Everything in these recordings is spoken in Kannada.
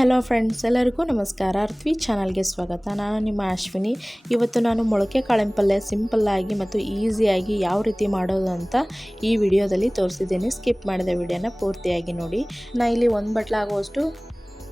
ಹಲೋ ಫ್ರೆಂಡ್ಸ್ ಎಲ್ಲರಿಗೂ ನಮಸ್ಕಾರ. ಅರ್ಥ್ವಿ ಚಾನಲ್ಗೆ ಸ್ವಾಗತ. ನಾನು ನಿಮ್ಮ ಅಶ್ವಿನಿ. ಇವತ್ತು ನಾನು ಮೊಳಕೆ ಕಾಳಿನ ಪಲ್ಯ ಸಿಂಪಲ್ಲಾಗಿ ಮತ್ತು ಈಸಿಯಾಗಿ ಯಾವ ರೀತಿ ಮಾಡೋದು ಅಂತ ಈ ವಿಡಿಯೋದಲ್ಲಿ ತೋರಿಸಿದ್ದೀನಿ. ಸ್ಕಿಪ್ ಮಾಡಿದ ವಿಡಿಯೋನ ಪೂರ್ತಿಯಾಗಿ ನೋಡಿ. ನಾನು ಇಲ್ಲಿ ಒಂದು ಬಟ್ಲಾಗುವಷ್ಟು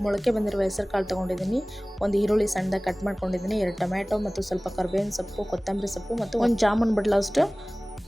ಮೊಳಕೆ ಬಂದಿರುವ ಹೆಸರು ಕಾಳು ತೊಗೊಂಡಿದ್ದೀನಿ. ಒಂದು ಈರುಳ್ಳಿ ಸಣ್ಣದಾಗಿ ಕಟ್ ಮಾಡ್ಕೊಂಡಿದ್ದೀನಿ. ಎರಡು ಟೊಮ್ಯಾಟೊ ಮತ್ತು ಸ್ವಲ್ಪ ಕರ್ಬೇವಿನ ಸೊಪ್ಪು, ಕೊತ್ತಂಬರಿ ಸೊಪ್ಪು ಮತ್ತು ಒಂದು ಜಾಮೂನ್ ಬಟ್ಲಷ್ಟು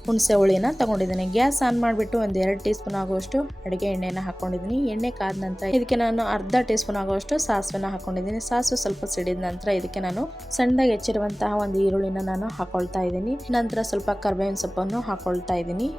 ಹುಣಸೆ ಹುಳಿನ ತಗೊಂಡಿದ್ದೀನಿ. ಗ್ಯಾಸ್ ಆನ್ ಮಾಡಿಬಿಟ್ಟು ಒಂದು ಎರಡು ಟೀ ಸ್ಪೂನ್ ಆಗುವಷ್ಟು ಅಡುಗೆ ಎಣ್ಣೆನ ಹಾಕ್ಕೊಂಡಿದ್ದೀನಿ ಎಣ್ಣೆ ಕಾದ ನಂತರ ಇದಕ್ಕೆ ನಾನು ಅರ್ಧ ಟೀ ಸ್ಪೂನ್ ಆಗುವಷ್ಟು ಸಾಸಿವೆನ ಹಾಕ್ಕೊಂಡಿದ್ದೀನಿ ಸಾಸಿವೆ ಸ್ವಲ್ಪ ಸಿಡಿದ ನಂತರ ಇದಕ್ಕೆ ನಾನು ಸಣ್ಣದಾಗಿ ಹೆಚ್ಚಿರುವಂತಹ ಒಂದು ಈರುಳ್ಳಿನ ನಾನು ಹಾಕೊಳ್ತಾ ಇದ್ದೀನಿ. ನಂತರ ಸ್ವಲ್ಪ ಕರ್ಬೇವಿನ ಸೊಪ್ಪನ್ನು ಹಾಕೊಳ್ತಾ ಇದ್ದೀನಿ.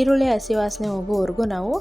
ಈರುಳ್ಳಿ ಹಸಿ ವಾಸನೆ ಹೋಗುವವರೆಗೂ ನಾವು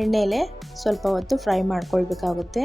ಎಣ್ಣೆಲೆ ಸ್ವಲ್ಪ ಹೊತ್ತು ಫ್ರೈ ಮಾಡ್ಕೊಳ್ಬೇಕಾಗುತ್ತೆ.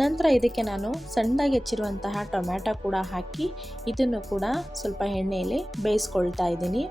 ನಂತರ ಇದಕ್ಕೆ ನಾನು ಸಣ್ಣದಾಗಿ ಹೆಚ್ಚಿರುವಂತಹ ಟೊಮ್ಯಾಟೊ ಕೂಡ ಹಾಕಿ ಇದನ್ನು ಕೂಡ ಸ್ವಲ್ಪ ಎಣ್ಣೆಯಲ್ಲಿ ಬೇಯಿಸ್ಕೊಳ್ತಾ ಇದ್ದೀನಿ.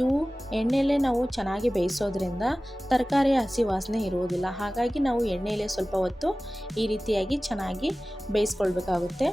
ಇವು ಎಣ್ಣೆಯಲ್ಲೇ ನಾವು ಚೆನ್ನಾಗಿ ಬೇಯಿಸೋದ್ರಿಂದ ತರಕಾರಿ ಹಸಿ ವಾಸನೆ ಇರುವುದಿಲ್ಲ ಹಾಗಾಗಿ ನಾವು ಎಣ್ಣೆಯಲ್ಲೇ ಸ್ವಲ್ಪ ಹೊತ್ತು ಈ ರೀತಿಯಾಗಿ ಚೆನ್ನಾಗಿ ಬೇಯಿಸ್ಕೊಳ್ಬೇಕಾಗುತ್ತೆ.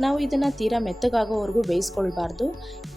ನಾವು ಇದನ್ನು ತೀರಾ ಮೆತ್ತಗಾಗೋವರೆಗೂ ಬೇಯಿಸ್ಕೊಳ್ಬಾರ್ದು.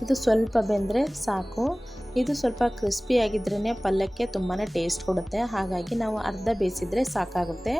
ಇದು ಸ್ವಲ್ಪ ಬೆಂದರೆ ಸಾಕು. ಇದು ಸ್ವಲ್ಪ ಕ್ರಿಸ್ಪಿಯಾಗಿದ್ರೇ ಪಲ್ಯಕ್ಕೆ ತುಂಬಾ ಟೇಸ್ಟ್ ಕೊಡುತ್ತೆ. ಹಾಗಾಗಿ ನಾವು ಅರ್ಧ ಬೇಯಿಸಿದರೆ ಸಾಕಾಗುತ್ತೆ.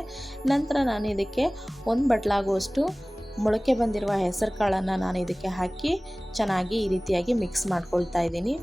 ನಂತರ ನಾನು ಇದಕ್ಕೆ ಒಂದು ಬಟ್ಲಾಗುವಷ್ಟು ಮೊಳಕೆ ಬಂದಿರುವ ಹೆಸರು ಕಾಳನ್ನು ನಾನು ಇದಕ್ಕೆ ಹಾಕಿ ಚೆನ್ನಾಗಿ ಈ ರೀತಿಯಾಗಿ ಮಿಕ್ಸ್ ಮಾಡ್ಕೊಳ್ತಾ ಇದ್ದೀನಿ.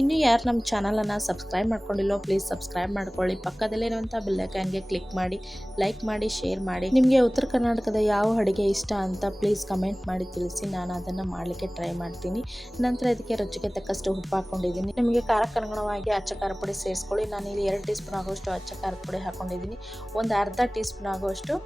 ಇನ್ನು ಯಾರು ನಮ್ಮ ಚಾನಲನ್ನು ಸಬ್ಸ್ಕ್ರೈಬ್ ಮಾಡ್ಕೊಂಡಿಲ್ಲೋ ಪ್ಲೀಸ್ ಸಬ್ಸ್ಕ್ರೈಬ್ ಮಾಡ್ಕೊಳ್ಳಿ. ಪಕ್ಕದಲ್ಲಿರುವಂಥ ಬೆಲ್ಲೈಕನ್ಗೆ ಕ್ಲಿಕ್ ಮಾಡಿ ಲೈಕ್ ಮಾಡಿ ಶೇರ್ ಮಾಡಿ. ನಿಮಗೆ ಉತ್ತರ ಕರ್ನಾಟಕದ ಯಾವ ಅಡುಗೆ ಇಷ್ಟ ಅಂತ ಪ್ಲೀಸ್ ಕಮೆಂಟ್ ಮಾಡಿ ತಿಳಿಸಿ. ನಾನು ಅದನ್ನು ಮಾಡಲಿಕ್ಕೆ ಟ್ರೈ ಮಾಡ್ತೀನಿ. ನಂತರ ಇದಕ್ಕೆ ರುಚಿಗೆ ತಕ್ಕಷ್ಟು ಉಪ್ಪು ಹಾಕ್ಕೊಂಡಿದ್ದೀನಿ ನಿಮಗೆ ಖಾರಕ್ಕೆ ಅನುಗುಣವಾಗಿ ಅಚ್ಚ ಖಾರ ಪುಡಿ ಸೇರಿಸ್ಕೊಳ್ಳಿ. ನಾನು ಇಲ್ಲಿ ಎರಡು ಟೀ ಸ್ಪೂನ್ ಆಗುವಷ್ಟು ಅಚ್ಚ ಖಾರದ ಪುಡಿ ಹಾಕ್ಕೊಂಡಿದ್ದೀನಿ ಒಂದು ಅರ್ಧ ಟೀ ಸ್ಪೂನ್ ಆಗುವಷ್ಟು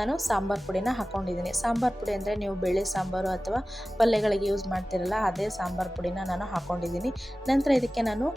ನಾನು ಸಾಂಬಾರು ಪುಡಿನ ಹಾಕೊಂಡಿದ್ದೀನಿ. ಸಾಂಬಾರು ಪುಡಿ ಅಂದರೆ ನೀವು ಬೇಳೆ ಸಾಂಬಾರು ಅಥವಾ ಪಲ್ಯಗಳಿಗೆ ಯೂಸ್ ಮಾಡ್ತಿರಲ್ಲ, ಅದೇ ಸಾಂಬಾರು ಪುಡಿನ ನಾನು ಹಾಕೊಂಡಿದ್ದೀನಿ. ನಂತರ ಇದಕ್ಕೆ ನಾನು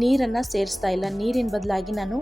ನೀರನ್ನು ಸೇರಿಸ್ತಾ ಇಲ್ಲ. ನೀರಿನ ಬದಲಾಗಿ ನಾನು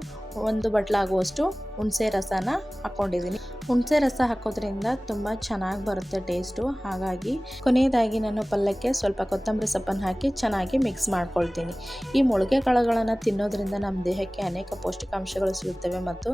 ಒಂದು ಬಟ್ಲಾಗುವಷ್ಟು ಹುಣಸೆ ರಸನ ಹಾಕ್ಕೊಂಡಿದ್ದೀನಿ ಹುಣಸೆ ರಸ ಹಾಕೋದ್ರಿಂದ ತುಂಬ ಚೆನ್ನಾಗಿ ಬರುತ್ತೆ ಟೇಸ್ಟು. ಹಾಗಾಗಿ ಕೊನೆಯದಾಗಿ ನಾನು ಪಲ್ಯಕ್ಕೆ ಸ್ವಲ್ಪ ಕೊತ್ತಂಬರಿ ಸೊಪ್ಪನ್ನು ಹಾಕಿ ಚೆನ್ನಾಗಿ ಮಿಕ್ಸ್ ಮಾಡ್ಕೊಳ್ತೀನಿ. ಈ ಮೊಳಕೆ ಕಾಳುಗಳನ್ನು ತಿನ್ನೋದ್ರಿಂದ ನಮ್ಮ ದೇಹಕ್ಕೆ ಅನೇಕ ಪೌಷ್ಟಿಕಾಂಶಗಳು ಸಿಗುತ್ತವೆ ಮತ್ತು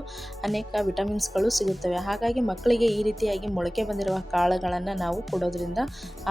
ಅನೇಕ ವಿಟಮಿನ್ಸ್ಗಳು ಸಿಗುತ್ತವೆ. ಹಾಗಾಗಿ ಮಕ್ಕಳಿಗೆ ಈ ರೀತಿಯಾಗಿ ಮೊಳಕೆ ಬಂದಿರುವ ಕಾಳುಗಳನ್ನು ನಾವು ಕೊಡೋದ್ರಿಂದ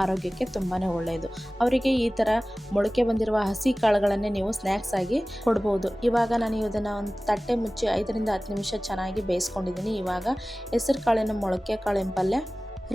ಆರೋಗ್ಯಕ್ಕೆ ತುಂಬಾ ಒಳ್ಳೆಯದು ಅವರಿಗೆ ಈ ಥರ ಮೊಳಕೆ ಬಂದಿರುವ ಹಸಿ ಕಾಳುಗಳನ್ನೇ ನೀವು ಸ್ನ್ಯಾಕ್ಸ್ ಆಗಿ ಕೊಡ್ಬೋದು. ಇವಾಗ ನಾನು ಇದನ್ನು ಒಂದು ತಟ್ಟೆ ಮುಚ್ಚಿ ಐದರಿಂದ ಹತ್ತು ನಿಮಿಷ ಚೆನ್ನಾಗಿ ಬೇಯಿಸ್ಕೊಂಡಿದ್ದೀನಿ. ಇವಾಗ ಹೆಸರು ಕಾಳಿನ ಮೊಳಕೆ ಕಾಳಿನ ಪಲ್ಯ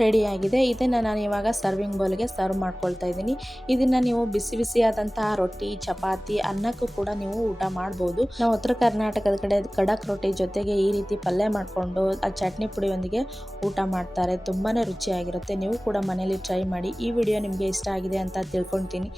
ರೆಡಿಯಾಗಿದೆ ಇದನ್ನು ನಾನು ಇವಾಗ ಸರ್ವಿಂಗ್ ಬೌಲ್ಗೆ ಸರ್ವ್ ಮಾಡ್ಕೊಳ್ತಾ ಇದ್ದೀನಿ. ಇದನ್ನು ನೀವು ಬಿಸಿ ಬಿಸಿಯಾದಂತಹ ರೊಟ್ಟಿ, ಚಪಾತಿ, ಅನ್ನಕ್ಕೂ ಕೂಡ ನೀವು ಊಟ ಮಾಡ್ಬೋದು. ನಾವು ಉತ್ತರ ಕರ್ನಾಟಕದ ಕಡೆ ಖಡಕ್ ರೊಟ್ಟಿ ಜೊತೆಗೆ ಈ ರೀತಿ ಪಲ್ಯ ಮಾಡಿಕೊಂಡು ಆ ಚಟ್ನಿ ಪುಡಿಯೊಂದಿಗೆ ಊಟ ಮಾಡ್ತಾರೆ. ತುಂಬಾ ರುಚಿಯಾಗಿರುತ್ತೆ. ನೀವು ಕೂಡ ಮನೇಲಿ ಟ್ರೈ ಮಾಡಿ ಈ ವಿಡಿಯೋ ನಿಮಗೆ ಇಷ್ಟ ಆಗಿದೆ ಅಂತ ತಿಳ್ಕೊತೀನಿ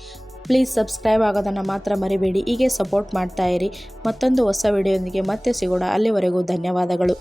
ಪ್ಲೀಸ್ ಸಬ್ಸ್ಕ್ರೈಬ್ ಆಗೋದನ್ನು ಮಾತ್ರ ಮರಿಬೇಡಿ. ಹೀಗೆ ಸಪೋರ್ಟ್ ಮಾಡ್ತಾ ಇರಿ. ಮತ್ತೊಂದು ಹೊಸ ವಿಡಿಯೋದೊಂದಿಗೆ ಮತ್ತೆ ಸಿಗೋಣ. ಅಲ್ಲಿವರೆಗೂ ಧನ್ಯವಾದಗಳು.